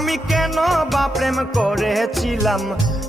আমি কেন বা প্রেম করেছিলাম?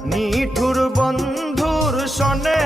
নিঠুর বন্ধুর সনে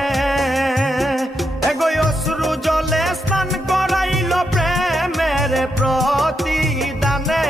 এগোয় অশ্রু জলে স্নান করাইল প্রেমের প্রতিদানে।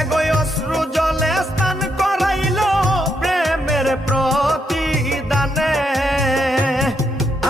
এগোয় অশ্রু জলে স্নান করাইল প্রেমের প্রতিদানে।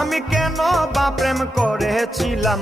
আমি কেন বা প্রেম করেছিলাম?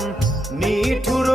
নিঠুর